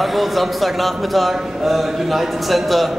Chicago, Samstagnachmittag, äh, United Center,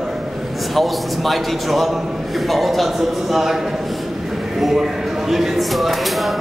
das Haus des Mighty Jordan gebaut hat sozusagen. Und hier geht's zur Arena.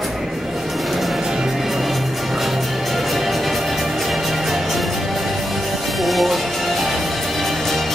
Und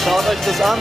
schaut euch das an.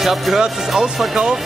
Ich habe gehört, es ist ausverkauft.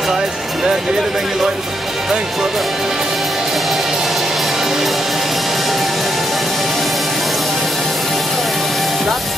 Das heißt, werden jede Menge Leute. Thanks,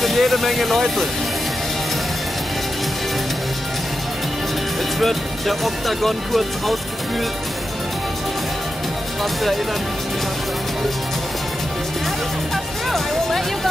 Für jede Menge Leute. Jetzt wird der Oktagon kurz ausgekühlt. Dran zu erinnern,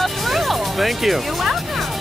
through. Thank you. You're welcome.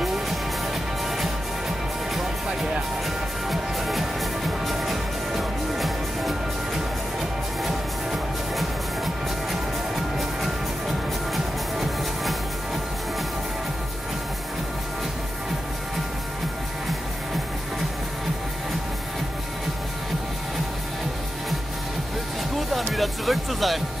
Wieder zurück zu sein.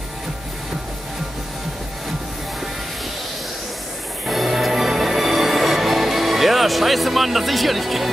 Ja, scheiße, Mann, dass ich hier nicht kenne.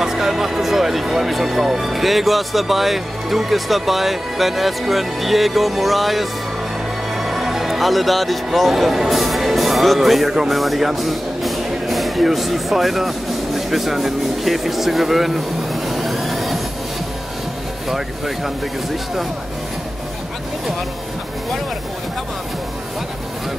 Pascal macht es so, ich freue mich schon drauf. Gregor ist dabei, Duke ist dabei, Ben Askren, Diego Moraes. Alle da, die ich brauche. Also hier kommen immer die ganzen UFC-Fighter, um sich ein bisschen an den Käfig zu gewöhnen. Paar bekannte Gesichter.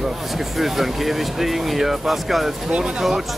Einfach das Gefühl für den Käfig kriegen. Hier Pascal als Bodencoach.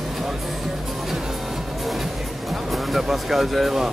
Und der Pascal selber.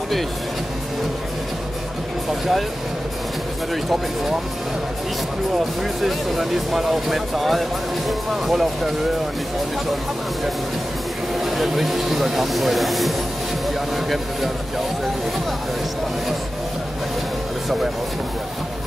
Und ich. Pascal ist natürlich top in Form. Nicht nur physisch, sondern diesmal auch mental. Voll auf der Höhe und ich freue mich schon. Wird ein richtig guter Kampf heute. Die anderen Kämpfe werden sich auch sehr gut. Alles dabei rauskommen wird.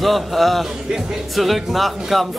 So, äh, zurück nach dem Kampf.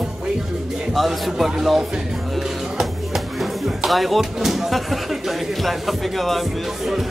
Alles super gelaufen. Äh, drei Runden. Dein kleiner Finger war ein bisschen.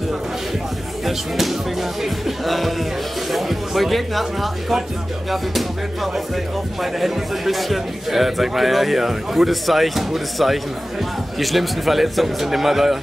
Der, der schwule Finger. Äh, mein Gegner hat einen harten Kopf. Ja, wir sind auf jeden Fall auf getroffen. Meine Hände sind ein bisschen. Ja, zeig mal her hier. Gutes Zeichen, gutes Zeichen. Die schlimmsten Verletzungen sind immer da.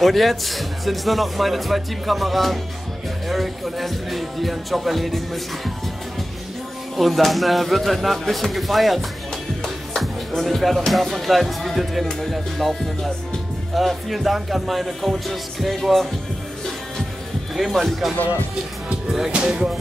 Und jetzt sind es nur noch meine zwei Teamkameraden, Eric und Anthony, die ihren Job erledigen müssen. Und dann äh, wird heute Nacht ein bisschen gefeiert. Und ich werde auch davon ein kleines Video drehen und euch auf dem Laufenden halten. Äh, vielen Dank an meine Coaches, Gregor. Dreh mal die Kamera. Der Gregor.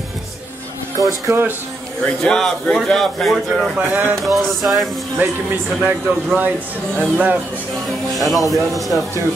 Coach Kush. Great job, great working, job, Working on my hand all the time, making me connect those rights and left and all the other stuff too.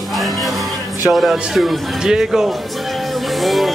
Shout outs to Diego.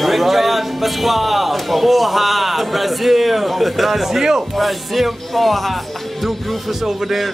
Great job, Pascoal. Porra, Brasil. Brazil. Brasil, porra. Duke Rufus over there.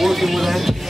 Working with Anthony.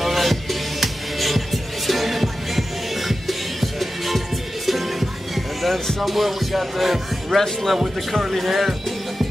And then somewhere we got the wrestler with the curly hair.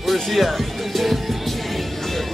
Where's he at? We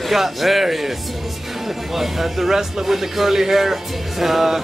got There he is. and the wrestler with the curly hair. Uh,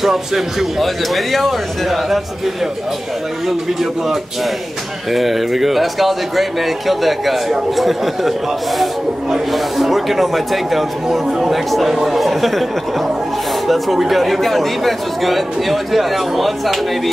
props him too. Oh, is it video or is it? Yeah, Uh, that's a video. Like a little video blog. Yeah, here we go. Pascal did great, man. He killed that guy. Working on my takedowns more next time. that's what we got here Takedown for. defense was good. He only took it out once out of maybe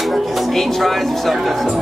eight tries or something. So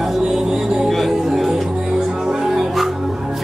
good.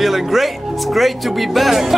Feeling great. It's great to be back.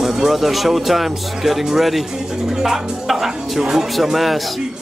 My brother Showtime's getting ready to whoop some ass. You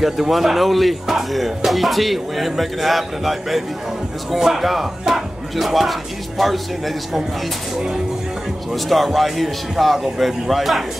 got the one and only Yeah. ET. We're here making it happen tonight, baby. It's going down. You just watching each person, they just gonna keep. So it start right here in Chicago, baby, right here.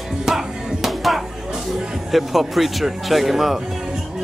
Hip hop preacher, check him out.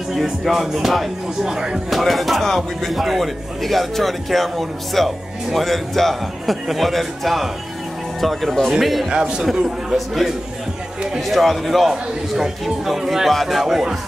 Gets done tonight. One at a time, we've been doing it. He gotta turn the camera on himself. One at a time. One at a time. Talking about Yeah, me. absolutely. Let's get it. He started it off. He's gonna keep, we're gonna keep riding that horse.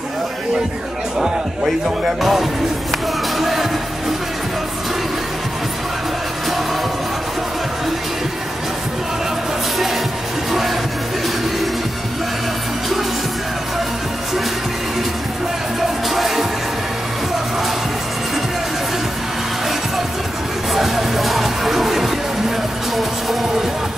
Waiting on that moment.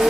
And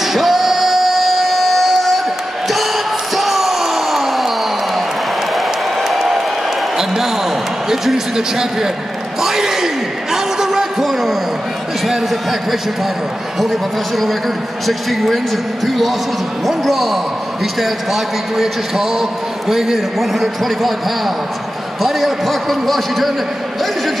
now, introducing the champion, fighting out of the red corner. This man is a packration fighter, holding a professional record, 16 wins, 2 losses, 1 draw. He stands 5 feet 3 inches tall, weighing in at 125 pounds. Fighting out of Parkland, Washington, ladies and gentlemen,